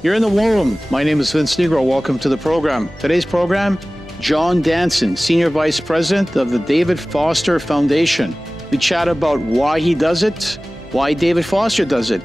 You're in the War Room. My name is Vince Negro. Welcome to the program. Today's program, John Danson, Senior Vice President of the David Foster Foundation. We chat about why he does it, why David Foster does it.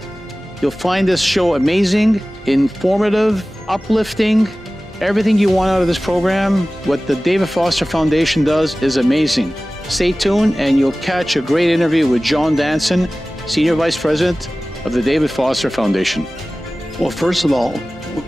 You'll find this show amazing, informative, uplifting, everything you want out of this program. What the David Foster Foundation does is amazing. Stay tuned and you'll catch a great interview with John Danson, Senior Vice President of the David Foster Foundation. Well, first of all,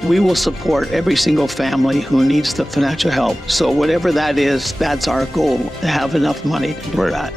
we will support every single family who needs the financial help. So, whatever that is, that's our goal to have enough money to do Right. that.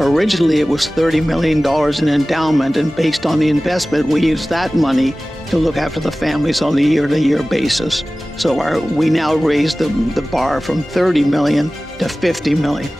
Originally, it was $30 million in endowment, and based on the investment, we use that money to look after the families on a year to year basis. So, our, we now raised the, the bar from 30 million to 50 million.